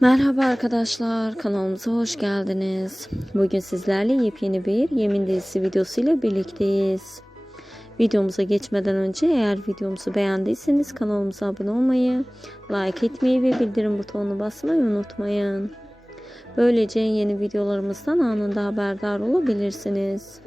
Merhaba arkadaşlar, kanalımıza hoş geldiniz. Bugün sizlerle yepyeni bir yemin dizisi videosu ile birlikteyiz. Videomuza geçmeden önce eğer videomuzu beğendiyseniz kanalımıza abone olmayı, like etmeyi ve bildirim butonuna basmayı unutmayın. Böylece yeni videolarımızdan anında haberdar olabilirsiniz.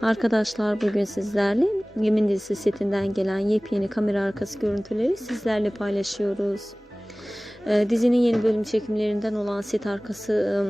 Arkadaşlar bugün sizlerle Yemin dizisi setinden gelen yepyeni kamera arkası görüntüleri sizlerle paylaşıyoruz. Ee, dizinin yeni bölüm çekimlerinden olan set arkası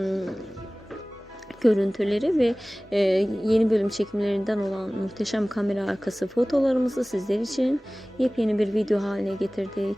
görüntüleri ve e, yeni bölüm çekimlerinden olan muhteşem kamera arkası fotolarımızı sizler için yepyeni bir video haline getirdik.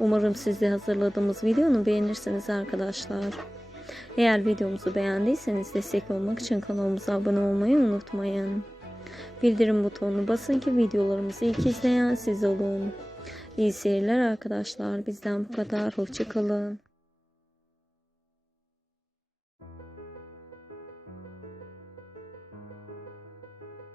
Umarım siz de hazırladığımız videonu beğenirsiniz arkadaşlar. Eğer videomuzu beğendiyseniz destek olmak için kanalımıza abone olmayı unutmayın. Bildirim butonunu basın ki videolarımızı ilk izleyen siz olun. İyi seyirler arkadaşlar. Bizden bu kadar. Hoşçakalın.